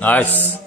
나이스.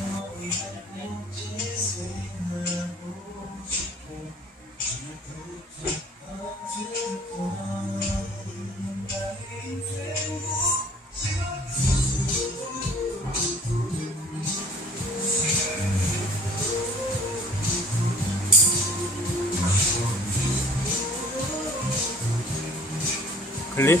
클립?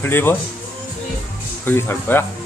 클립은? 거기서 할 거야?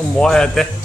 손 모아야 돼.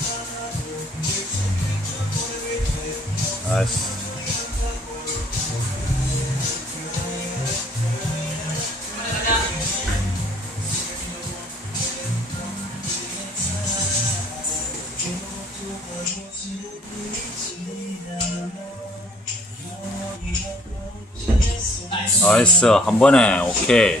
나이스. 한 번에 오케이.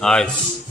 나이스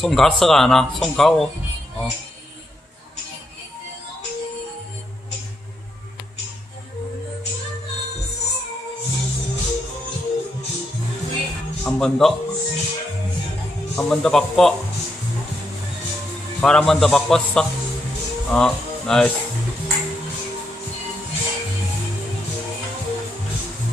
손 갔어가 하나 손 가고 어. 한 번 더. 한 번 더 바꿔. 발 한 번 더 바꿨어. 어, 나이스.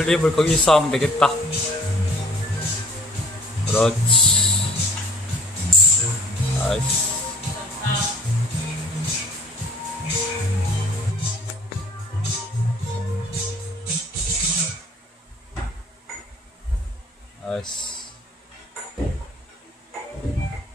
클립을 거기서 하면 되겠다. 그렇지. 나이스. 나이스.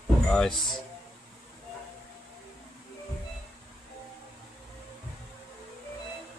나이스.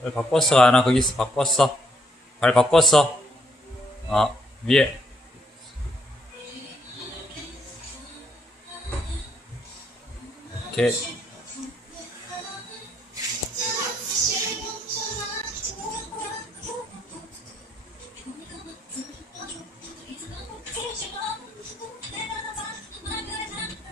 발 바꿨어, 하나 거기서 바꿨어. 발 바꿨어. 어, 위에. 오케이.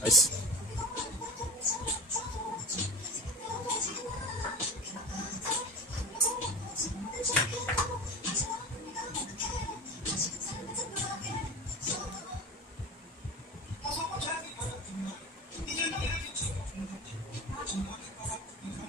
나이스.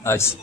나이스.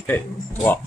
오케이, 좋아.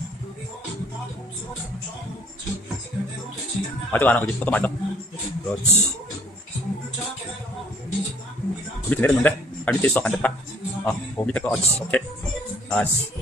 맞아, 가나, 그지? 포도 맞아. 그렇지. 그 밑에 내렸는데? 발 밑에 있어, 반대팔. 어, 그 밑에 거, 그렇지. 오케이. 나이스.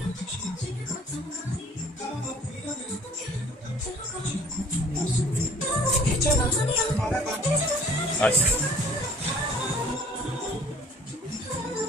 나이스.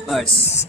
나이스.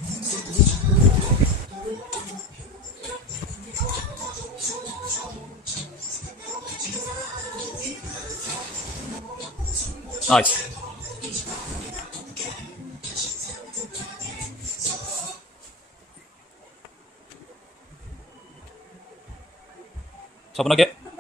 나이스. 차분하게.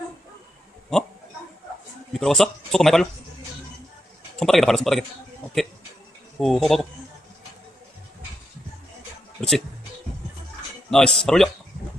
어? 미끄러웠어? 조금 많이 발로. 손바닥에다 발라, 손바닥에. 오케이. 후, 호흡하고. 그렇지. 나이스. 발 올려.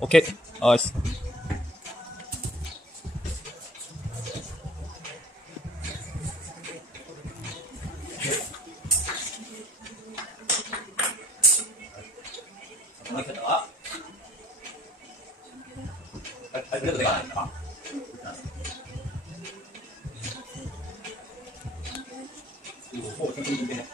오케이. 나이스.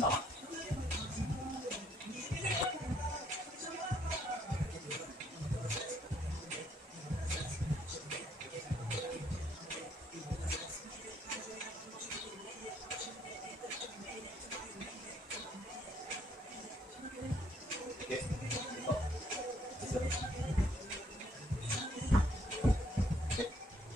나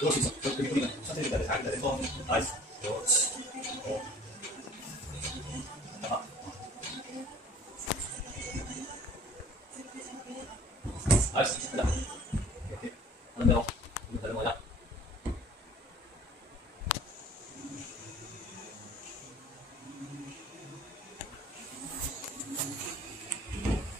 그럴 수 있어. 그,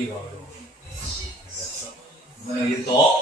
그, 우리는 천천히 기다려. 잘 기다려. 어, 나이스. 그렇지. 어. 잠깐. 나이스. 가자. 이렇게. 하는 대로. 우리 다른 거자. 나이스! 오케이, 잘했어. 여기가 어려워. 잘했어. 이번에 여기 또.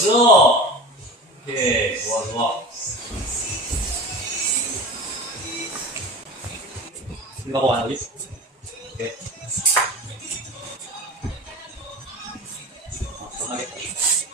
나이스! 오케이, 좋아, 좋아. 이거 봐, 여기. 오케이. 어, 편하게. 나이스.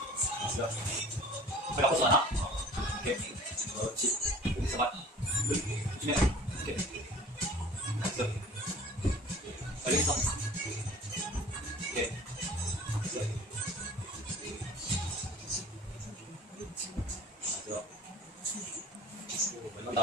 잘 바꿨어, 하나? 오케이. 그렇지.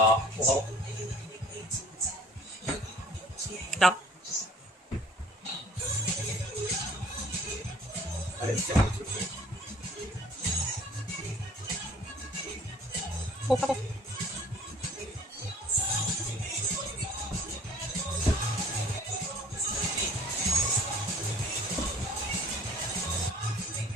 간다. 오, 가고. 딱. 아래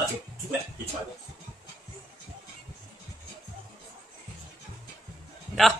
괜찮아, 지금. 죽으면 잃지 말고. 야.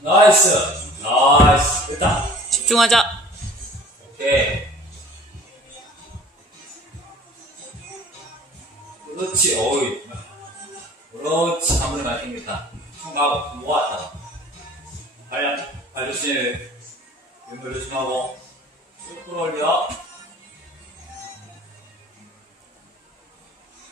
나이스. 나이스. 됐다. 집중하자. 오케이. 그렇지, 어이. 그렇지, 많이 생겼다. 생각하고, 모았다. 발량, 발 조심. 왼발 조심하고. 쭉 끌어올려.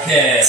오케이.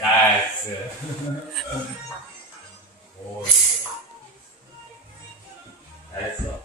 Nice. 오. 잘했어.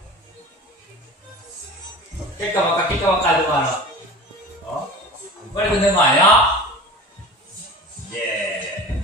낄까말까 낄까말까 하지 마라. 어? 빨리 끝낸 거 아니야? 예.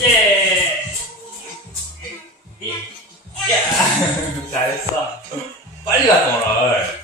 예. 이, 예. 잘했어. 빨리 갔다 오라.